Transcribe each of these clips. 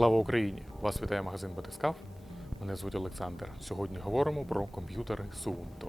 Слава Україні! Вас вітає магазин Батискав. Мене звуть Олександр. Сьогодні говоримо про комп'ютери Suunto.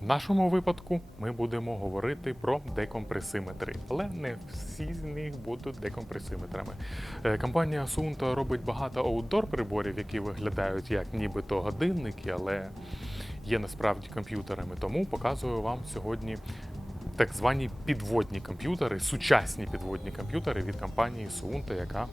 В нашому випадку ми будемо говорити про декомпресиметри, але не всі з них будуть декомпресиметрами. Е, Компанія Suunto робить багато аутдор приборів, які виглядають як нібито годинники, але є насправді комп'ютерами. Тому показую вам сьогодні так звані підводні комп'ютери, сучасні підводні комп'ютери від компанії Suunto, яка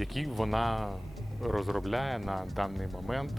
які вона розробляє на даний момент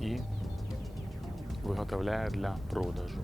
і виготовляє для продажу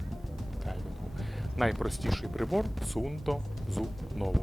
таймінгу. Найпростіший прибор Zu Novo.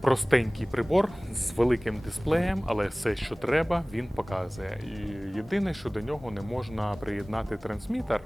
Простенький прибор з великим дисплеєм, але все, що треба, він показує. І єдине, що до нього не можна приєднати трансмітер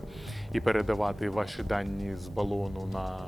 і передавати ваші дані з балону на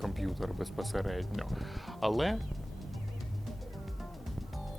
комп'ютер безпосередньо. Але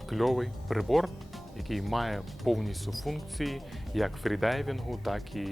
кльовий прибор, який має повністю функції як фрідайвінгу, так і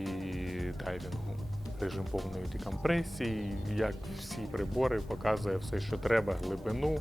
дайвінгу. Режим повної декомпресії, як всі прибори, показує все, що треба, глибину,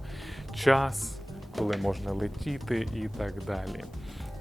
час, коли можна летіти і так далі.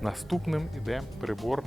Наступним іде прибор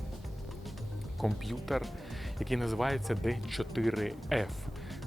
комп'ютер, який називається D4F.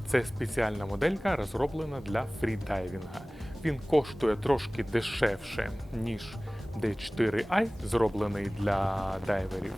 Це спеціальна моделька, розроблена для фрідайвінга. Він коштує трошки дешевше, ніж D4i, зроблений для дайверів,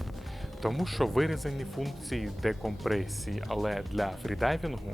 тому що вирізані функції декомпресії, але для фрідайвінгу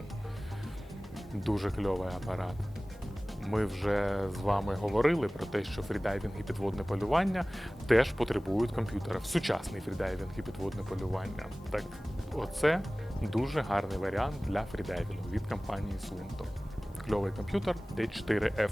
дуже кльовий апарат. Ми вже з вами говорили про те, що фрідайвінг і підводне полювання теж потребують комп'ютера. Сучасний фрідайвінг і підводне полювання. Так, оце дуже гарний варіант для фрідайвінгу від компанії Suunto. Кльовий комп'ютер D4F.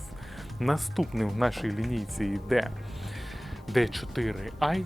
Наступним в нашій лінійці йде D4i.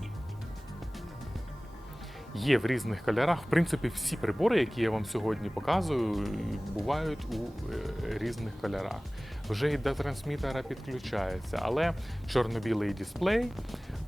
Є в різних кольорах. В принципі, всі прибори, які я вам сьогодні показую, бувають у е, різних кольорах. Вже і до трансмітера підключається, але чорно-білий дисплей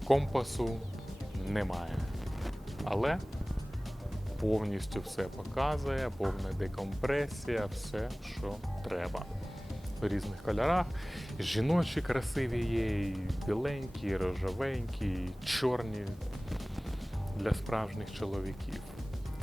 компасу немає. Але повністю все показує, повна декомпресія, все, що треба. В різних кольорах. Жіночі красиві є, і біленькі, і рожовенькі, і чорні для справжніх чоловіків.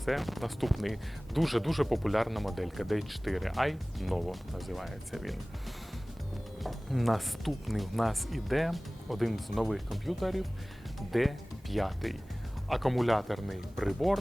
Це наступний дуже-дуже популярна моделька D4i Novo називається він. Наступний в нас іде один з нових комп'ютерів D5. Акумуляторний прибор.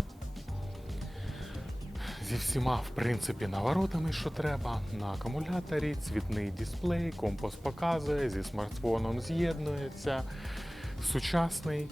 Зі всіма, в принципі, наворотами, що треба. На акумуляторі, цвітний дисплей, компас показує, зі смартфоном з'єднується. Сучасний,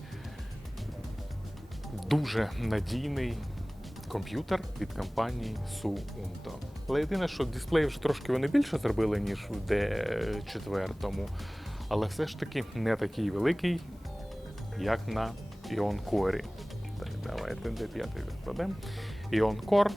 дуже надійний комп'ютер від компанії Suunto. Але єдине, що дисплей вже трошки вони більше зробили, ніж в D4, але все ж таки не такий великий, як на Ion Core. Так, давайте D5 відкладемо. Ion Core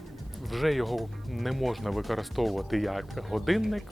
вже його не можна використовувати як годинник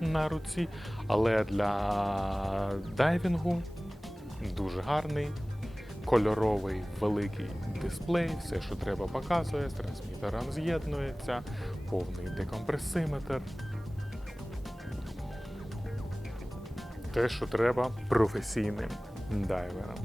на руці, але для дайвінгу дуже гарний, кольоровий великий дисплей, все, що треба, показує, з трансмітером з'єднується, повний декомпресиметр. Те, що треба професійним дайверам.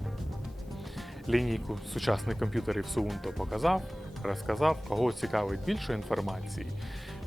Лінійку сучасних комп'ютерів Suunto показав, розказав. Кого цікавить більше інформації,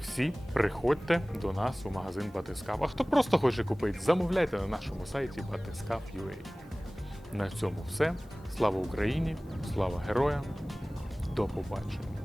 всі приходьте до нас у магазин Батискав. А хто просто хоче купити, замовляйте на нашому сайті Батискав.ua. На цьому все. Слава Україні! Слава героям! До побачення!